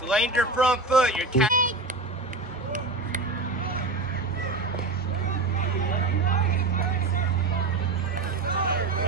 Yes, land your front foot. Your cat.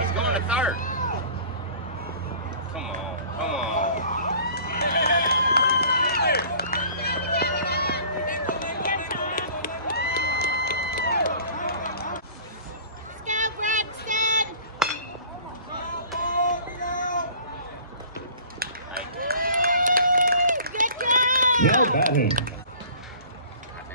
He's going to third. Now batting.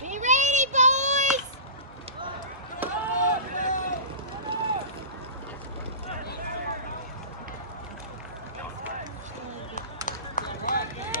Be ready, boys!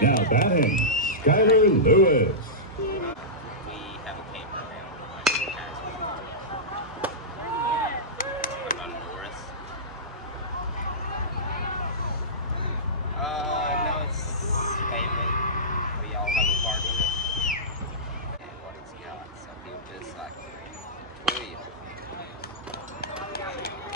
Now batting, Skyler Lewis.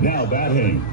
Now batting.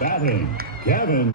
Batting, Kevin.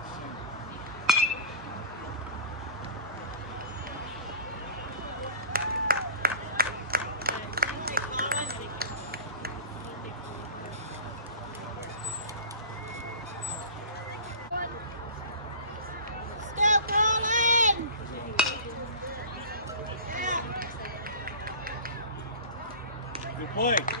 play.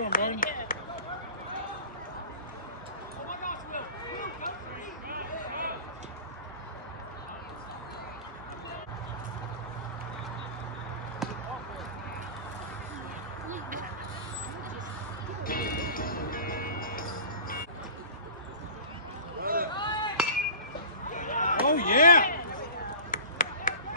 Get him, buddy.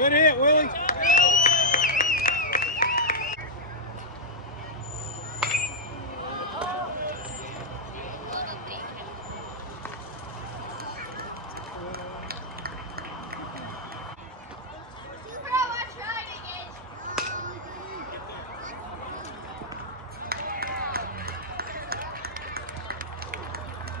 Good hit, Willie.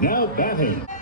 Now batting.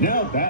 Now bat.